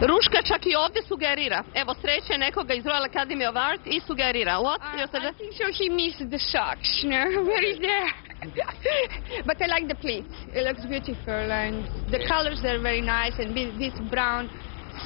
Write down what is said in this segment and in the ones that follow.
Ruška čak i ovdje sugerira. Evo, sreće nekoga iz Royal Academy of Art i sugerira. What? Uh, I think so he missed the socks, no? Where is there? but I like the pleats. It looks beautiful and the colors are very nice and these brown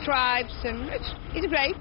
stripes and it's, it's great.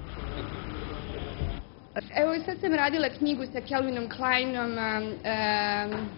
Evo sad sam radila knjigu sa Calvinom Kleinom, um, um,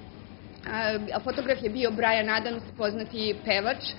a fotograf je bio Brian Adams, poznati pevač,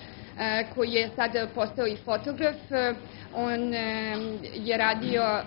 koji je sada postao i fotograf. E, On e, je radio e,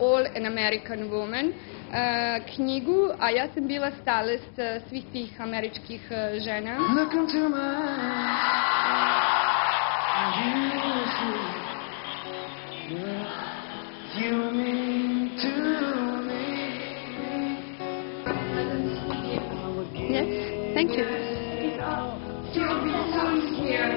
All an American Woman e, knjigu, a ja sam bila stalist e, svih tih američkih e, žena. Look into my. You mean to me. Yes, thank you.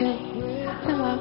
Okay. Hello.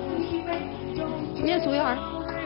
Yes, we are.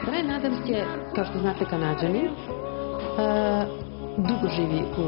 Brian Adams je, kao što znate, kanadžanin. E, dugo živi u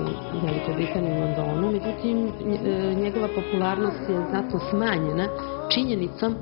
Velikoj Britaniji u Londonu, međutim e, njegova popularnost je znatno smanjena činjenicom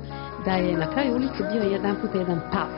da je na kraju ulice bio jedan puta jedan pub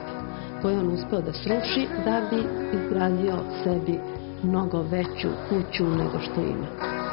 koji je on uspeo da sruši da bi izgradio sebi mnogo veću kuću nego što ima.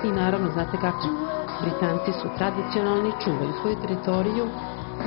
I naravno, znate kako, Britanci su tradicionalni, čuvaju svoju teritoriju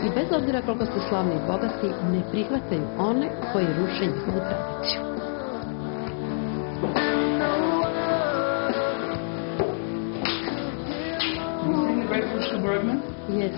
i bez obzira koliko slavni i bogati, ne prihvataju one koji ruše njihovu tradiciju. You sing the. Bergman? Yes,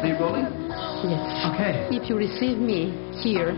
Are you rolling? yes. Okay. If you receive me here,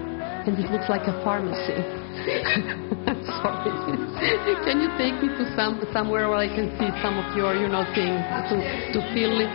and it looks like a pharmacy, I'm sorry. can you take me to some somewhere where I can see some of your, you know, things to to feel it?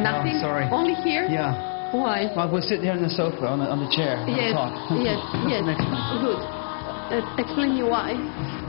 Nothing. sorry. Only here. Yeah. Why? Well, we'll sit there on the sofa, on the, on the chair, and Yes, talk. yes, yes. Good. Uh, explain me why.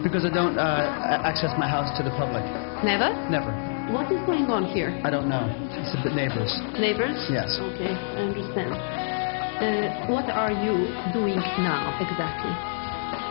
Because I don't uh, access my house to the public. Never. Never. What is going on here? I don't know. It's a bit neighbors. Neighbors? Yes. Okay, I understand. Uh, what are you doing now exactly?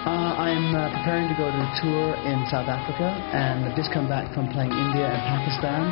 Uh, I'm uh, preparing to go to a tour in South Africa, and I've just come back from playing India and Pakistan,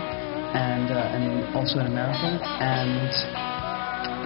and uh, and also in America, and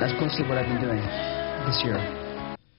that's mostly what I've been doing this year.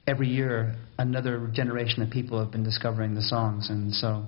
Every year, another generation of people have been discovering the songs, and so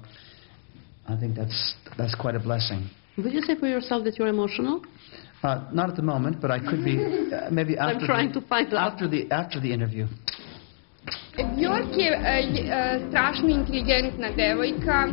I think that's that's quite a blessing. Would you say for yourself that you're emotional? Uh, not at the moment, but I could be uh, maybe after I'm trying the, to find out. after the after the interview. Bjork je j- e, strašno inteligentna devojka. E,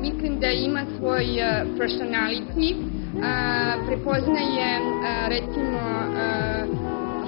mislim da ima svoj e, personality. E, prepoznaje e, recimo e,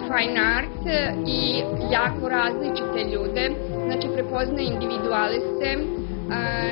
fine art i jako različite ljude. Znači prepoznaje individualiste. E,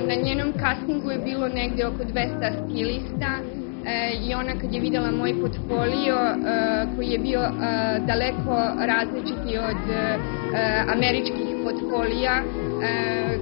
na njenom castingu je bilo negde oko 200 stilista. E, i ona kad je videla moj portfolio e, koji je bio e, daleko različiti od e, američkih portfolija e,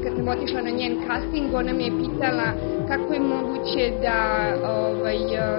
kad sam otišla na njen casting ona me je pitala kako je moguće da ovaj, e,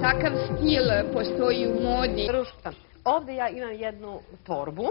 takav stil postoji u modi Ruška, ovde ja imam jednu torbu.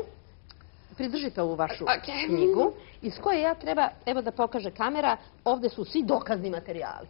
Pridržite ovu vašu Ok. knjigu, iz koje ja treba, evo da pokaže kamera, ovde su svi dokazni materijali.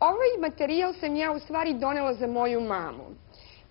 ovaj materijal sam ja u stvari donela za moju mamu.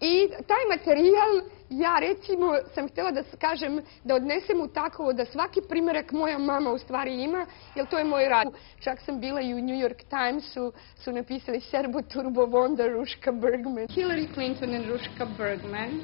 I taj materijal, ja recimo sam htjela da kažem, da odnesem u takovo da svaki primjerak moja mama u stvari ima, jer to je moj rad. Čak sam bila i u New York Timesu, su napisali Serbo Turbo Vonda Ruška Bergman. Hillary Clinton and Ruška Bergman.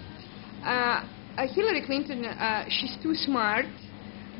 Uh, uh, Hillary Clinton, uh, she's too smart,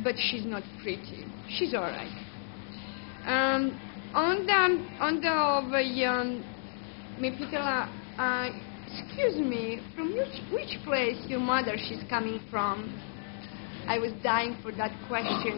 but she's not pretty. She's all right. Um, onda, onda ovaj, um, me pitala, uh, excuse me, from which, which place your mother she's coming from? I was dying for that question.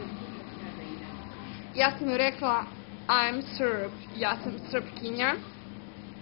Ja sam joj rekla, I'm Serb, ja sam Srpkinja.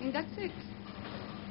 And that's it.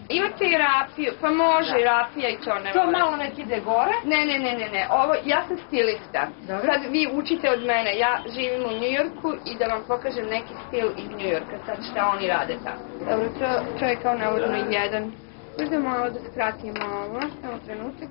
Imate i rapiju, pa može i rapija i to ne To mora. malo nek ide gore. Ne, ne, ne, ne, ne. Ovo, ja sam stilista. Dobro. Sad vi učite od mene. Ja živim u Njujorku i da vam pokažem neki stil iz Njujorka. Sad šta oni rade tamo. Dobro, to, to je kao navodno jedan. Možda malo da skratimo ovo. Samo trenutak.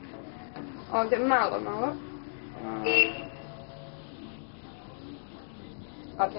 Ovde, malo, malo. Ok.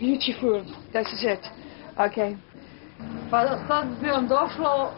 Beautiful. This is it. Ok. Pa da sad bi vam došlo,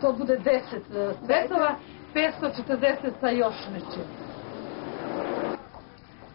to bude deset e, cvetova 540 sa još nečim.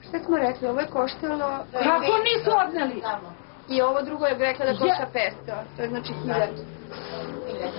Šta smo rekli? Ovo je koštalo... Kako nisu odneli? I ovo drugo je rekla da košta Ja- 500. To je znači 1000.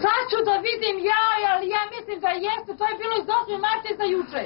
Sad ću da vidim ja, ali ja mislim da jeste. To je bilo iz 8. marta za juče.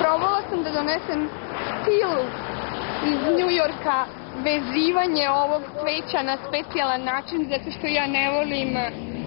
Probala sam da donesem stil iz New Yorka vezivanje ovog cveća na specijalan način zato što ja ne volim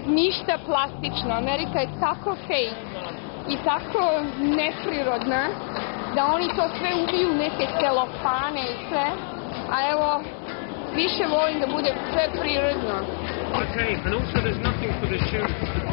ništa plastično. Amerika je tako fake i tako neprirodna da oni to sve ubiju neke celofane i sve. A evo, više volim da bude sve prirodno. Okay, and also there's nothing for the shoes.